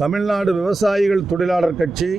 தமிழ்நாடு விவசாயிகள் தொழிலாளர் கட்சி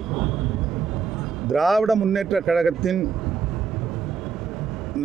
திராவிட முன்னேற்ற கழகத்தின்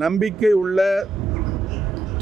நம்பிக்கை உள்ள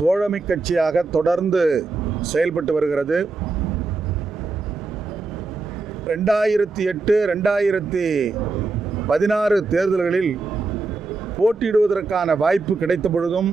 தோழமை கட்சியாக தொடர்ந்து செயல்பட்டு வருகிறது. ரெண்டாயிரத்தி எட்டு ரெண்டாயிரத்தி பதினாறு தேர்தல்களில் போட்டியிடுவதற்கான வாய்ப்பு கிடைத்த பொழுதும்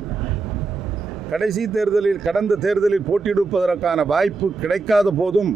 கடைசி தேர்தலில் கடந்த தேர்தலில் போட்டியிடுவதற்கான வாய்ப்பு கிடைக்காத போதும்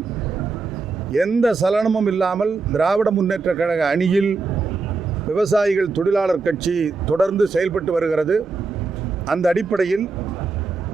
எந்த சலனமும் இல்லாமல் திராவிட முன்னேற்றக் கழக அணியில் விவசாயிகள் தொழிலாளர் கட்சி தொடர்ந்து செயல்பட்டு வருகிறது. அந்த அடிப்படையில்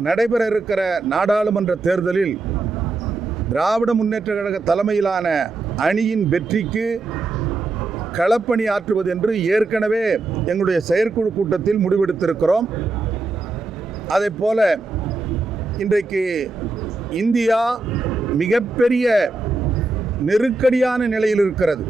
நடைபெற இருக்கிற நாடாளுமன்ற தேர்தலில் திராவிட முன்னேற்ற கழக தலைமையிலான அணியின் வெற்றிக்கு களப்பணி ஆற்றுவது என்று ஏற்கனவே எங்களுடைய செயற்குழு கூட்டத்தில் முடிவெடுத்திருக்கிறோம். அதைப் போல இன்றைக்கு இந்தியா மிகப்பெரிய நெருக்கடியான நிலையில் இருக்கிறது.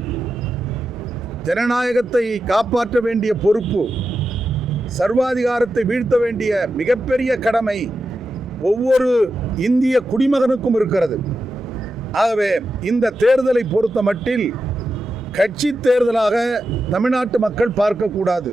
ஜனநாயகத்தை காப்பாற்ற வேண்டிய பொறுப்பு சர்வாதிகாரத்தை வீழ்த்த வேண்டிய மிகப்பெரிய கடமை ஒவ்வொரு இந்திய குடிமகனுக்கும் இருக்கிறது. ஆகவே இந்த தேர்தலை பொறுத்த மட்டில் கட்சி தேர்தலாக தமிழ்நாட்டு மக்கள் பார்க்கக்கூடாது.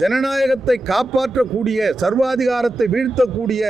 ஜனநாயகத்தை காப்பாற்றக்கூடிய சர்வாதிகாரத்தை வீழ்த்தக்கூடிய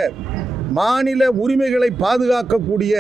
மாநில உரிமைகளை பாதுகாக்கக்கூடிய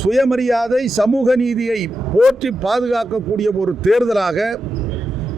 சுயமரியாதை சமூக நீதியை போற்றி பாதுகாக்கக்கூடிய ஒரு தேர்தலாக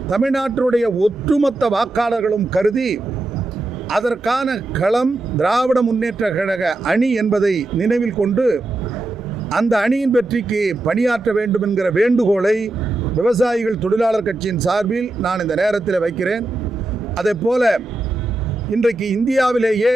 தமிழ்நாட்டினுடைய ஒட்டுமொத்த வாக்காளர்களும் கருதி அதற்கான களம் திராவிட முன்னேற்ற கழக அணி என்பதை நினைவில் கொண்டு அந்த அணியின் வெற்றிக்கு பணியாற்ற வேண்டும் என்கிற வேண்டுகோளை விவசாயிகள் தொழிலாளர் கட்சியின் சார்பில் நான் இந்த நேரத்தில் வைக்கிறேன். அதே போல இன்றைக்கு இந்தியாவிலேயே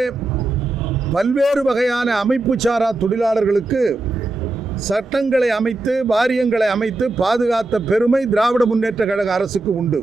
பல்வேறு வகையான அமைப்பு சாரா தொழிலாளர்களுக்கு சட்டங்களை அமைத்து வாரியங்களை அமைத்து பாதுகாத்த பெருமை திராவிட முன்னேற்ற கழக அரசுக்கு உண்டு.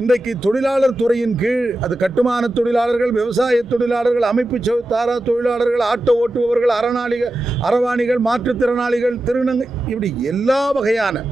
இன்றைக்கு தொழிலாளர் துறையின் கீழ் அது கட்டுமான தொழிலாளர்கள் விவசாய தொழிலாளர்கள் அமைப்பு தாரா தொழிலாளர்கள் ஆட்டோ ஓட்டுபவர்கள் அறநாளிகள் அறவாணிகள் மாற்றுத்திறனாளிகள் திருநங்கை இப்படி எல்லா வகையான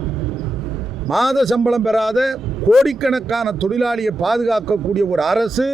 மாத சம்பளம் பெறாத கோடிக்கணக்கான தொழிலாளியை பாதுகாக்கக்கூடிய ஒரு அரசு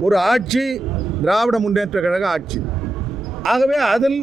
ஒரு ஆட்சி திராவிட முன்னேற்ற கழக ஆட்சி. ஆகவே அதில்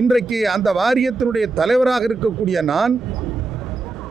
இன்றைக்கு அந்த வாரியத்தினுடைய தலைவராக இருக்கக்கூடிய நான்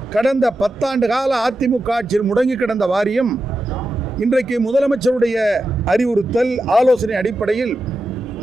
கடந்த பத்தாண்டு கால அதிமுக ஆட்சியில் முடங்கி கிடந்த வாரியம் இன்றைக்கு முதலமைச்சருடைய அறிவுறுத்தல் ஆலோசனை அடிப்படையில்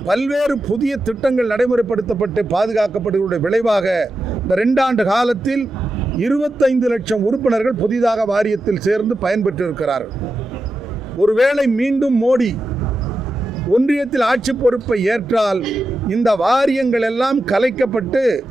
பல்வேறு புதிய திட்டங்கள் நடைமுறைப்படுத்தப்பட்டு பாதுகாக்கப்படுவதனுடைய விளைவாக இந்த ரெண்டாண்டு காலத்தில் இருபத்தைந்து லட்சம் உறுப்பினர்கள் புதிதாக வாரியத்தில் சேர்ந்து பயன்பெற்றிருக்கிறார்கள். ஒருவேளை மீண்டும் மோடி ஒன்றியத்தில் ஆட்சி பொறுப்பை ஏற்றால் இந்த வாரியங்கள் எல்லாம் கலைக்கப்பட்டு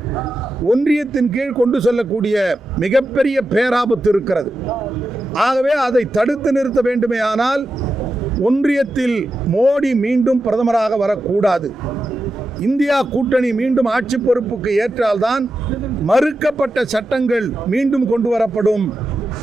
ஒன்றியத்தின் கீழ் கொண்டு செல்லக்கூடிய மிகப்பெரிய பேராபத்து இருக்கிறது. ஆகவே அதை தடுத்து நிறுத்த வேண்டுமே ஆனால் ஒன்றியத்தில் மோடி மீண்டும் பிரதமராக வரக்கூடாது. இந்தியா கூட்டணி மீண்டும் ஆட்சி பொறுப்புக்கு ஏற்றால்தான் மறுக்கப்பட்ட சட்டங்கள் மீண்டும் கொண்டு வரப்படும்.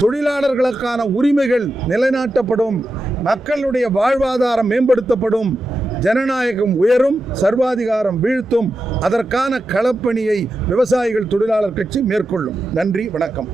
தொழிலாளர்களுக்கான உரிமைகள் நிலைநாட்டப்படும். மக்களுடைய வாழ்வாதாரம் மேம்படுத்தப்படும். ஜனநாயகம் உயரும் சர்வாதிகாரம் வீழ்த்தும். அதற்கான களப்பணியை விவசாயிகள் தொழிலாளர் கட்சி மேற்கொள்ளும். நன்றி வணக்கம்.